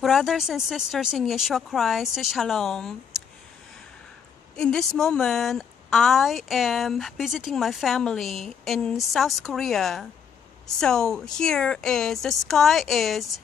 Brothers and sisters in Yeshua Christ, Shalom. In this moment, I am visiting my family in South Korea. So here is the sky is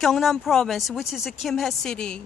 Gyeongnam province, which is Kimhae city.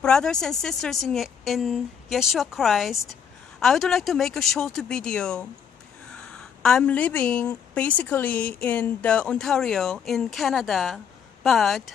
Brothers and sisters in, in Yeshua Christ, I would like to make a short video. I'm living basically in the Ontario in Canada, but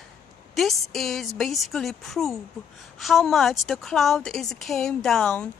this is basically proof how much the cloud is came down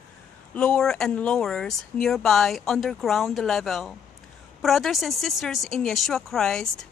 lower and lower nearby underground level. Brothers and sisters in Yeshua Christ,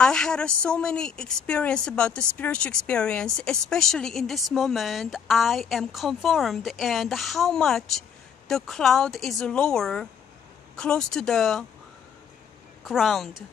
I had so many experience about the spiritual experience, especially in this moment, I am confirmed and how much the cloud is lower, close to the ground.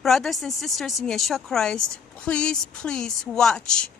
Brothers and sisters in Yeshua Christ, please, please watch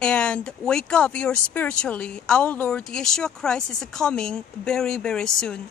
and wake up your spiritually. Our Lord Yeshua Christ is coming very, very soon.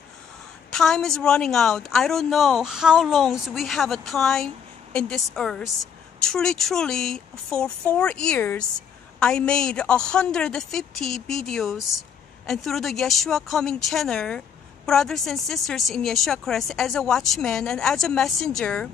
Time is running out. I don't know how long we have a time in this earth. Truly, truly, for four years, I made 150 videos and through the Yeshua Coming channel, brothers and sisters in Yeshua Christ, as a watchman and as a messenger,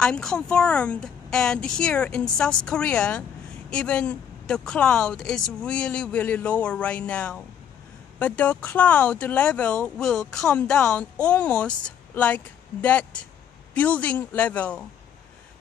I'm confirmed. And here in South Korea, even the cloud is really, really lower right now. But the cloud level will come down almost like that building level.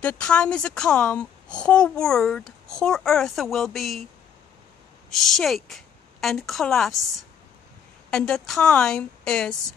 The time is come, whole world, whole earth will be shake and collapse. And the time is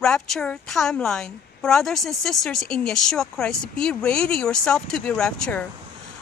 rapture timeline. Brothers and sisters in Yeshua Christ, be ready yourself to be raptured.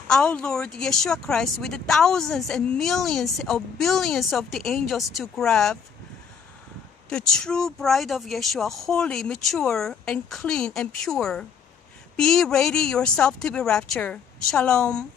Our Lord Yeshua Christ, with thousands and millions or billions of the angels to grab the true bride of Yeshua, holy, mature, and clean and pure. Be ready yourself to be raptured. Shalom.